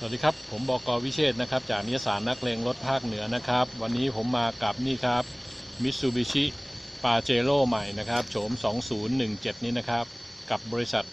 สวัสดีครับ ผมบกวิเชษนะครับ จากนิยสารนักเลงรถภาคเหนือนะครับ วันนี้ผมมากับนี่ครับมิตซูบิชิปาเจโร่ใหม่นะครับโฉม 2017 นี้นะครับ กับบริษัท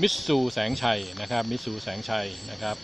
มิตซูแสงชัยนะครับมิตซูแสงชัยนะครับ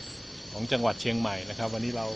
ของจังหวัดเชียงใหม่นะครับ วันนี้เรา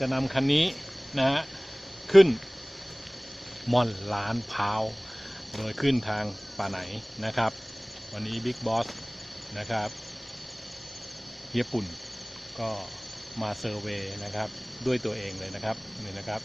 จะนำคันนี้นะฮะขึ้นม่อนล้านพาว โดยขึ้นทางป่าไหนนะครับ วันนี้บิ๊กบอสนะครับเฮียปุ่น ก็มาเซอร์เวย์นะครับด้วยตัวเองเลยนะครับนี่นะครับ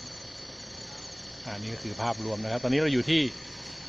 อันนี้ก็คือภาพรวมนะครับ ตอนนี้เราอยู่ที่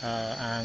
อ่ออ่าง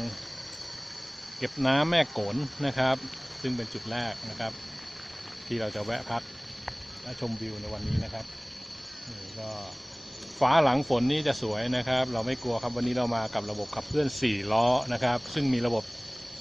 เก็บน้ำแม่โกนนะครับ ซึ่งเป็นจุดแรกนะครับ ที่เราจะแวะพักและชมวิวในวันนี้นะครับนี่ก็ฟ้าหลังฝนนี่จะสวยนะครับ เราไม่กลัวครับวันนี้เรามากับระบบขับเคลื่อน 4 ล้อนะครับ ซึ่งมีระบบ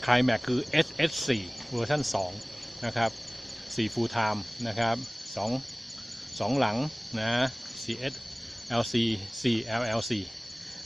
c l i m a x คือ SS4 เวอร์ชัน2นะครับ 4 full time นะครับ2 2หลังนะ CS LC CLLC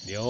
เดี๋ยว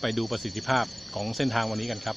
ไปดูประสิทธิภาพของเส้นทางวันนี้กันครับ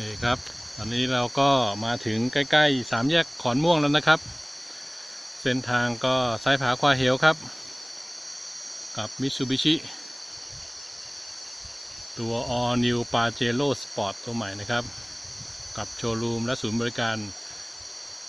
นี่ครับตอนนี้เราก็มาถึงใกล้ๆสามแยกขอนม่วงแล้วนะครับ เส้นทางก็ซ้ายผาควาเหวครับ กับมิ t ซูบิชิ ตัว All New Pajero Sport ตัวใหม่นะครับ กับโชว์รูมและศูนย์บริการ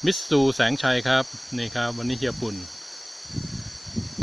มิตซูแสงชัยครับ นี่ครับวันนี้เฮียปุ่น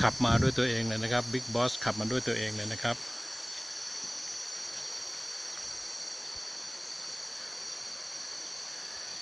ขับมาด้วยตัวเองเลยนะครับ Big Boss ขับมาด้วยตัวเองเลยนะครับ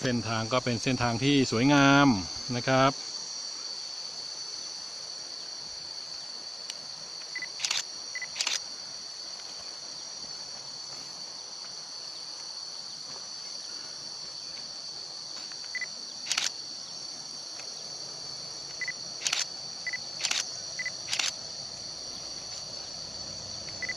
เส้นทางก็เป็นเส้นทางที่สวยงามนะครับ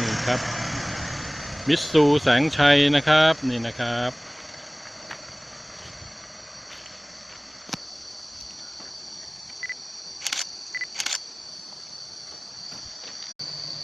นี่ครับ มิตซูแสงชัยนะครับ นี่นะครับ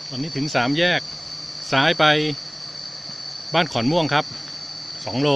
ตอนนี้ถึงสามแยก ซ้ายไปบ้านขอนม่วงครับสองโล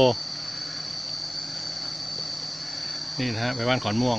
นี่นะฮะไปบ้านขอนม่วง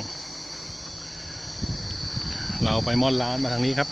เราไปม่อนร้านมาทางนี้ครับ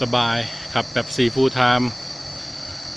สบายขับแบบสีฟูลไทม์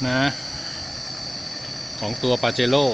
นะ ของตัวปาเจโร่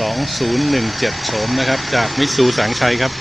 2017 โฉมนะครับ จากมิตซูแสงชัยครับ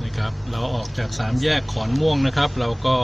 นี่ครับ เราออกจากสามแยกขอนม่วงนะครับ เราก็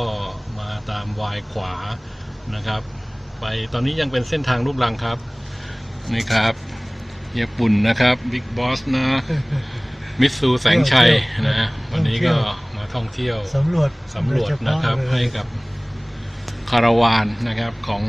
มาตามวายขวานะครับ ไปตอนนี้ยังเป็นเส้นทางลูกรังครับ นี่ครับเฮียปุ่นนะครับบิ๊กบอสนะ มิตซูแสงชัยนะ วันนี้ก็มาท่องเที่ยวสำรวจสำรวจนะครับโดยเฉพาะเลยให้กับคาราวานนะครับของ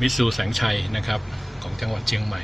มิตซูแสงชัยนะครับ ของจังหวัดเชียงใหม่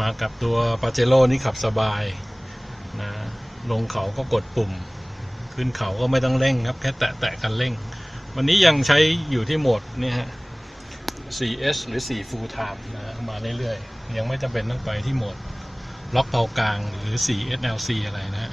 มากับตัวปาเจโร่นี่ขับสบายนะลงเขาก็กดปุ่ม ขึ้นเขาก็ไม่ต้องเร่งครับ แค่แตะแตะคันเร่ง วันนี้ยังใช้อยู่ที่โหมดนี่ฮะ 4S หรือ 4 Full Time นะมาเรื่อยๆ ยังไม่จำเป็นต้องไปที่โหมด ล็อกเปากลางหรือ 4SLC อะไรนะ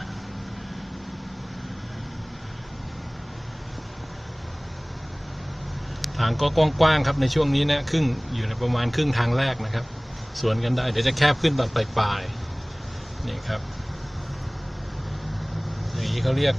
ทางก็กว้างๆครับในช่วงนี้นะครึ่งอยู่ในประมาณครึ่งทางแรกนะครับ สวนกันได้ เดี๋ยวจะแคบขึ้นตอนปลายๆนี่ครับ อย่างนี้เขาเรียก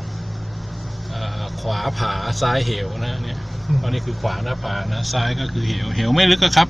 ขวาผาซ้ายเหวนะเนี่ยเพราะนี่คือขวาหน้าผานะซ้ายก็คือเหวเหวไม่ลึกอะครับ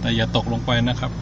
แต่อย่าตกลงไปนะครับ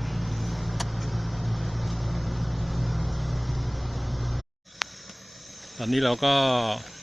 ตอนนี้เราก็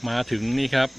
มาถึงนี่ครับ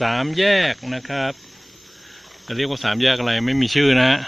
สามแยกนะครับจะเรียกว่าสามแยกอะไรไม่มีชื่อนะฮะ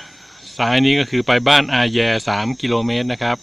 ซ้ายนี้ก็คือไปบ้านอาแยสามกิโลเมตรนะครับ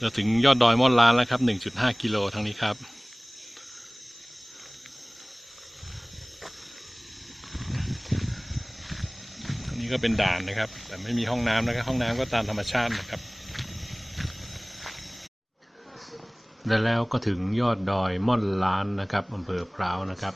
จะถึงยอดดอยม่อนล้านแล้วครับหนึ่งจุดห้ากิโลทางนี้ครับ นี่ก็เป็นด่านนะครับ แต่ไม่มีห้องน้ำนะครับ ห้องน้ำก็ตามธรรมชาตินะครับ และแล้วก็ถึงยอดดอยม่อนล้านนะครับอำเภอพร้าวนะครับ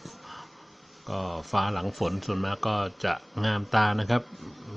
ก็ฟ้าหลังฝนส่วนมากก็จะงามตานะครับ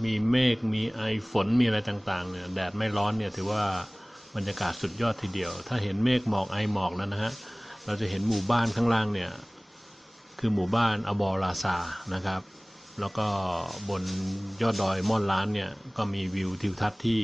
มีเมฆมีไอฝนมีอะไรต่างๆเนี่ยแดดไม่ร้อนเนี่ยถือว่าบรรยากาศสุดยอดทีเดียว ถ้าเห็นเมฆหมอกไอหมอกแล้วนะฮะเราจะเห็นหมู่บ้านข้างล่างเนี่ยคือหมู่บ้านอบอราซานะครับ แล้วก็บนยอดดอยม่อนล้านเนี่ยก็มีวิวทิวทัศน์ที่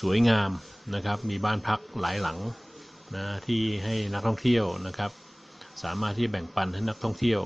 สวยงามนะครับ มีบ้านพักหลายหลังนะที่ให้นักท่องเที่ยวนะครับ สามารถที่แบ่งปันให้นักท่องเที่ยว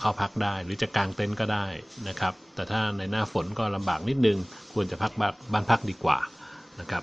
เข้าพักได้ หรือจะกางเต็นท์ก็ได้นะครับ แต่ถ้าในหน้าฝนก็ลำบากนิดนึง ควรจะพักบ้านพักดีกว่านะครับ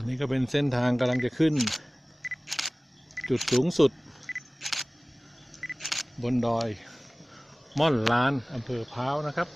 อันนี้ก็เป็นเส้นทางกำลังจะขึ้น จุดสูงสุด บนดอย ม่อนล้านอำเภอพร้าวนะครับ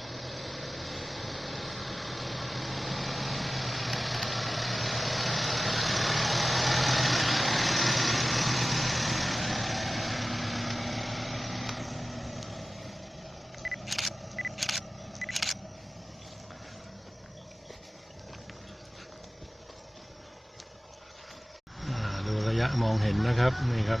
อ่าดูระมองเห็นนะครับนี่ครับ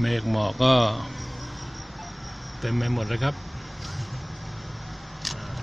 เมฆหมอกก็เต็มไปหมดเลยครับ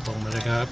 ตรงมาเลยครับ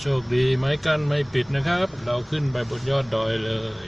โชคดีไม้กั้นไม่ปิดนะครับ เราขึ้นไปบนยอดดอยเลย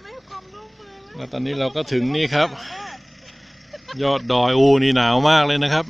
ไม่ให้ความร่วมมือเลย แล้ว ตอนนี้เราก็ถึงนี่ครับ ยอดดอยอูนี่หนาวมากเลยนะครับ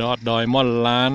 ดอดดอยม่อนล้าน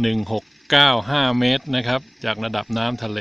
หนึ่งหกเก้าห้าเมตรนะครับ จากระดับน้ำทะเล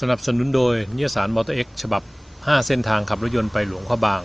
สนับสนุนโดยนิยสารมอเตอร์เอ็กฉบับ 5 เส้นทางขับรถยนต์ไปหลวงพระบาง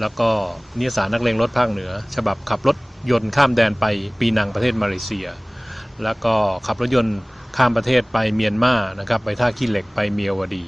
แล้วก็นิสานักเลงรถภาคเหนือ ฉบับขับรถยนต์ข้ามแดนไปปีนังประเทศมาเลเซีย แล้วก็ขับรถยนต์ข้ามประเทศไปเมียนมานะครับไปท่าขี้เหล็กไปเมียวดี